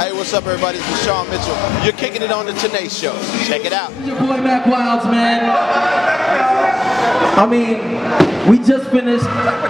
Hey, what's up, everybody? This is Sean Mitchell. You're kicking it on the Tenai Show. Check it out. Your boy Mack Wilds, man. I mean, we just finished.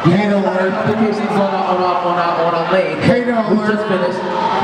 Hate alert. Applications on our on our on our, on our lane. Hater We just finished.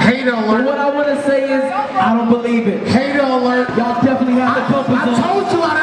Hater But what I want to say is, I don't believe it. Hater alert. Y'all definitely have the compass I on. told you I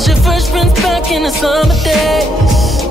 was your first prince back in the summer days.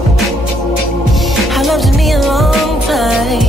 I loved you me a long time,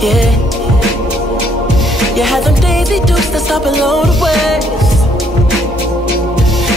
yeah. You had them daisy dukes that stop below the waist.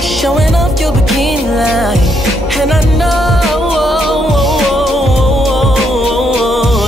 Showing off your bikini line. And I know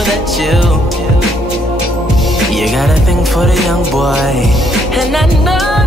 that you, you got a thing for the young boy. And I know,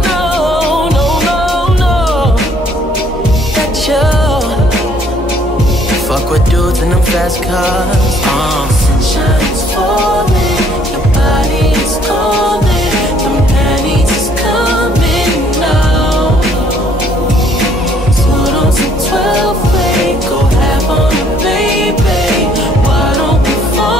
in them fast cars. Uh. Sunshine's falling.